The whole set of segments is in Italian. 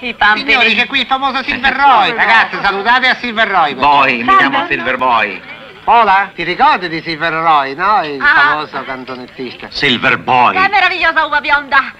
I pampini. Signori, c'è qui il famoso Silver Roy. Ragazzi, salutate a Silver Roy. Boy, mi chiamo Silver Boy. Pola, ti ricordi di Silver Roy, no? Il Ah. famoso cantonettista. Silver Boy. Che meravigliosa uva bionda.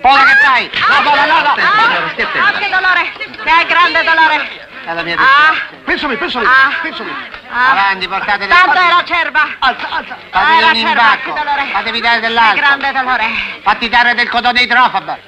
Pola, che fai? Ah, no, Pola, no, no. Ah, ah, ah, che dolore. Che grande dolore. È la mia Ah. Pensami, pensami, Ah. pensami. ah. Avanti, portate le Tanto è la cerva. Alza, alza. Ah, Fatevi Ah, un imbacco. Fatevi dare Che grande dolore. Fatti dare del codone idrofobo.